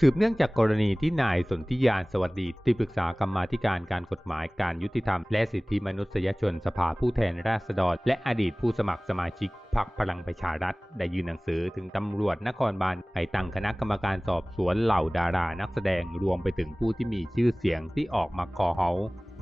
สืบเนื่องจากกรณีที่นายสนธิยานสวัสดีที่ปรึกษากรรมาธิการการกฎหมายการยุติธรรม และสิทธิมนุษยชนสภาผู้แทนราษฎร และอดีตผู้สมัครสมาชิกพรรคพลังประชารัฐ ได้ยื่นหนังสือถึงตำรวจนครบาลให้ตั้งคณะกรรมการสอบสวนเหล่าดารานักแสดงรวมไปถึงผู้ที่มีชื่อเสียงที่ออกมาคอเฮา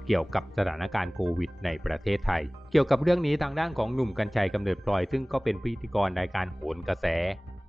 เกี่ยวกับสถานการณ์โควิดในประเทศไทย เกี่ยวกับเรื่องนี้ทางด้านของหนุ่มกัญชัยกำเนิดพลอย ซึ่งก็เป็นพิธีกรรายการโหนกระแส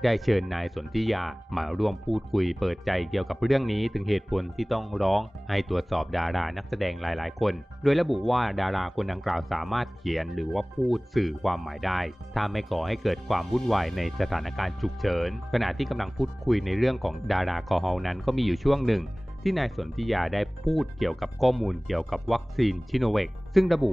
ได้เชิญนายสนธิยามาร่วมพูดคุยเปิดใจเกี่ยวกับเรื่องนี้ถึงเหตุผลที่ต้องร้องให้ตรวจสอบดารานักแสดงหลาย ๆ คน โดยระบุว่าดาราคนดังกล่าวสามารถเขียนหรือว่าพูดสื่อความหมายได้ ถ้าไม่ก่อให้เกิดความวุ่นวายในสถานการณ์ฉุกเฉิน ขณะที่กำลังพูดคุยในเรื่องของดาราคอฮอลนั้นก็มีอยู่ช่วงหนึ่ง ที่นายสนธิยาได้พูดเกี่ยวกับข้อมูลเกี่ยวกับวัคซีนชิโนเวกซึ่งระบุ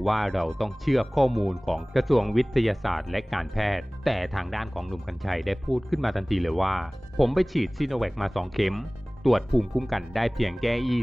ว่าเราต้องเชื่อข้อมูลของกระทรวงวิทยาศาสตร์และการแพทย์ แต่ทางด้านของหนุ่มกัญชัยได้พูดขึ้นมาทันทีเลยว่า ผมไปฉีดชิโนเวกมา 2 เข็ม ตรวจภูมิคุ้มกันได้เพียงแค่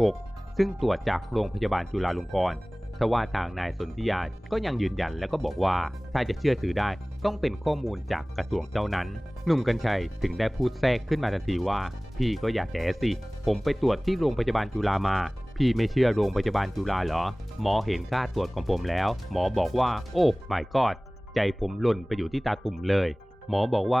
22.6 ซึ่งตรวจจากโรงพยาบาลจุฬาลงกรณ์ ทว่าทางนายสนธิยาก็ยังยืนยันและก็บอกว่าถ้าจะเชื่อถือได้ต้องเป็นข้อมูลจากกระทรวงเจ้านั้น หนุ่มกัญชัยถึงได้พูดแทรกขึ้นมาทันทีว่า พี่ก็อย่าแฉสิ ผมไปตรวจที่โรงพยาบาลจุฬามา พี่ไม่เชื่อโรงพยาบาลจุฬาเหรอ หมอเห็นค่าตรวจของผมแล้ว หมอบอกว่า โอ้ไม่กอดใจผมหล่นไปอยู่ที่ตาตุ่มเลย หมอบอกว่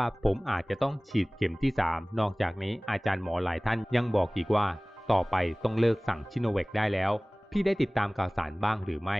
าผมอาจจะต้องฉีดเข็มที่ 3 นอกจากนี้อาจารย์หมอหลายท่านยังบอกอีกว่า ต่อไปต้องเลิกสั่งชิโนเวกได้แล้ว พี่ได้ติดตามข่าวสารบ้างหรือไม่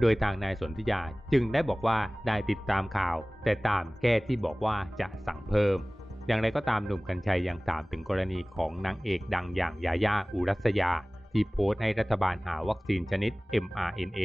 โดยทางนายสนธิยาจึงได้บอกว่าได้ติดตามข่าว แต่ตามแก้ที่บอกว่าจะสั่งเพิ่ม อย่างไรก็ตามหนุ่มกัญชัยยังถามถึงกรณีของนางเอกดังอย่างยาย่าอุรัสยา ที่โพสต์ให้รัฐบาลหาวัคซีนชนิด mRNA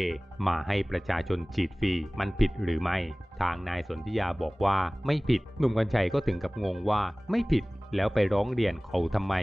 มาให้ประชาชนฉีดฟรีมันผิดหรือไม่ ทางนายสนธิยาบอกว่าไม่ผิดหนุ่มกัญชัยก็ถึงกับงงว่าไม่ผิดแล้วไปร้องเรียนเขาทำไม